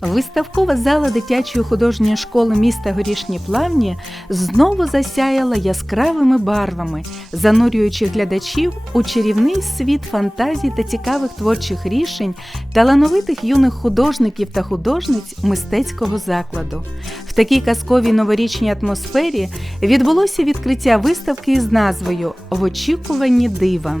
Виставкова зала дитячої художньої школи міста Горішні Плавні знову засяяла яскравими барвами, занурюючи глядачів у чарівний світ фантазій та цікавих творчих рішень талановитих юних художників та художниць мистецького закладу. В такій казковій новорічній атмосфері відбулося відкриття виставки із назвою В очікуванні дива.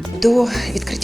До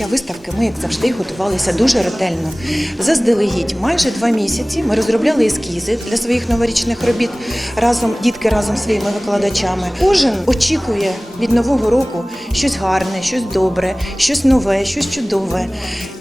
відкриття виставки ми, як завжди, готувалися дуже ретельно. Заздалегідь майже два місяці ми розробляли ескізи для своїх новорічних робіт разом, дітки разом зі своїми викладачами. Кожен очікує від нового року щось гарне, щось добре, щось нове, щось чудове.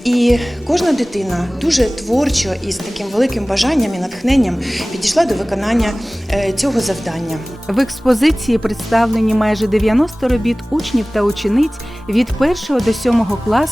І кожна дитина дуже творчо і з таким великим бажанням і натхненням підійшла до виконання е, цього завдання. В експозиції представлені майже 90 робіт учнів та учениць від 1 до 7 класу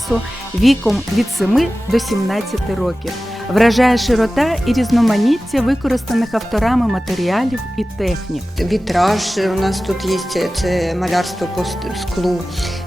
віком від 7 до 17 років. Вражає широта і різноманіття використаних авторами матеріалів і технік. Вітраж у нас тут є, це малярство по склу,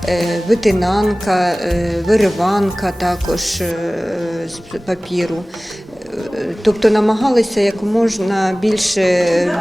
е, витинанка, е, вириванка також е, з папіру. Тобто намагалися як можна більше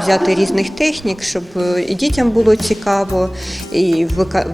взяти різних технік, щоб е, і дітям було цікаво, і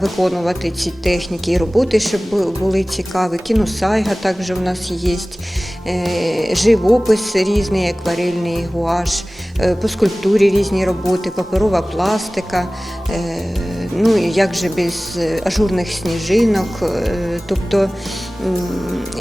виконувати ці техніки, і роботи, щоб були цікаві. Кіносайга також у нас є, е, живопис різний, акварельний гуаш, е, по скульптурі різні роботи, паперова пластика, ну і як же без е, ажурних сніжинок. е, Тобто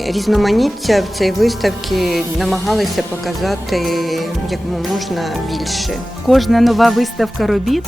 різноманіття в цій виставці намагалися показати як можна більше. Кожна нова виставка робіт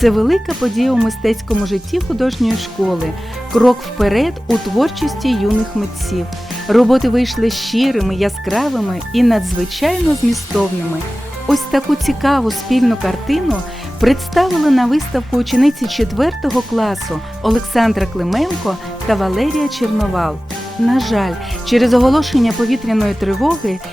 це велика подія у мистецькому житті художньої школи, крок вперед у творчості юних митців. Роботи вийшли щирими, яскравими і надзвичайно змістовними. Ось таку цікаву спільну картину представили на виставку учениці 4 класу Олександра Клименко та Валерія Черновал. На жаль, через оголошення повітряної тривоги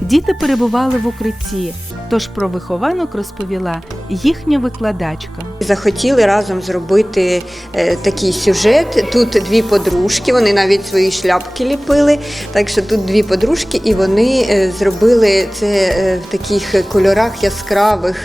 діти перебували в укритті, тож про вихованок розповіла їхня викладачка. Захотіли разом зробити е, такий сюжет. Тут дві подружки, вони навіть свої шляпки ліпили. Так що тут дві подружки, і вони е, зробили це е, в таких кольорах яскравих.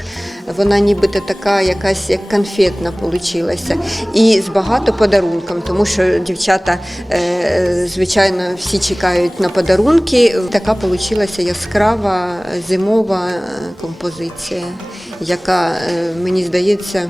Вона нібито така якась як конфетна получилася. І з багато подарунком, тому що дівчата, звичайно, всі чекають на подарунки. Така получилася яскрава зимова композиція, яка, е, мені здається,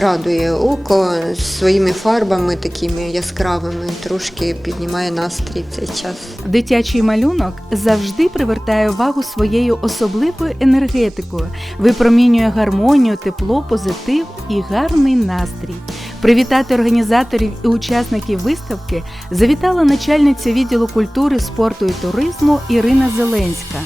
радує око своїми фарбами такими яскравими, трошки піднімає настрій цей час. Дитячий малюнок завжди привертає увагу своєю особливою енергетикою, випромінює гармонію, тепло, позитив і гарний настрій. Привітати організаторів і учасників виставки завітала начальниця відділу культури, спорту і туризму Ірина Зеленська.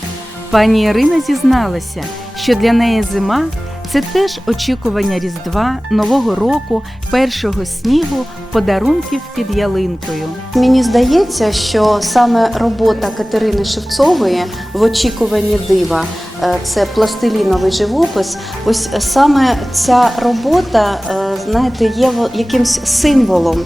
Пані Ірина зізналася, що для неї зима це теж очікування Різдва, Нового року, першого снігу, подарунків під ялинкою. Мені здається, що саме робота Катерини Шевцової в очікуванні дива е, це пластиліновий живопис. Ось саме ця робота, е, знаєте, є якимсь символом,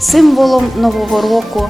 символом нового року.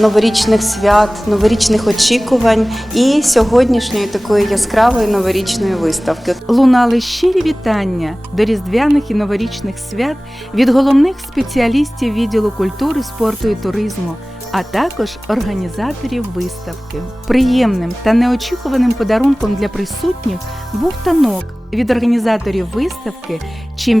Новорічних свят, новорічних очікувань і сьогоднішньої такої яскравої новорічної виставки. Лунали щирі вітання до різдвяних і новорічних свят від головних спеціалістів відділу культури, спорту і туризму, а також організаторів виставки. Приємним та неочікуваним подарунком для присутніх був танок від організаторів виставки, чим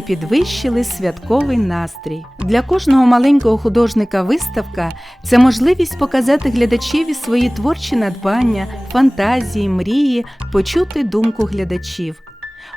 підвищили святковий настрій. Для кожного маленького художника виставка це можливість показати глядачеві свої творчі надбання, фантазії, мрії, почути думку глядачів.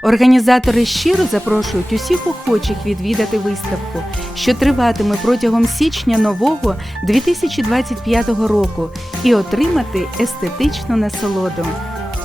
Організатори щиро запрошують усіх охочих відвідати виставку, що триватиме протягом січня нового 2025 року, і отримати естетичну насолоду.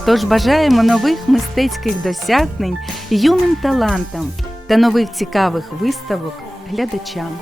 Тож бажаємо нових мистецьких досягнень юним талантам та нових цікавих виставок глядачам.